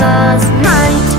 Last night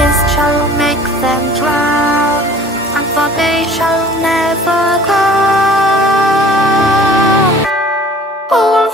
This shall make them drown And for they shall never grow. All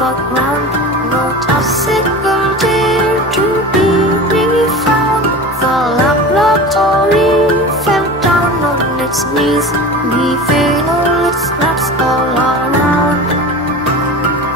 the ground. Not a single tear to be refound. The laboratory fell down on its knees, leaving all its scraps all around.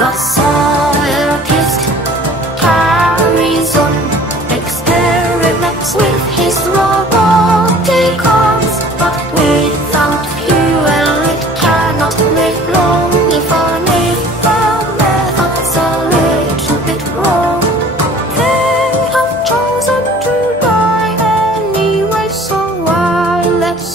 The scientist carries on experiments with his robot.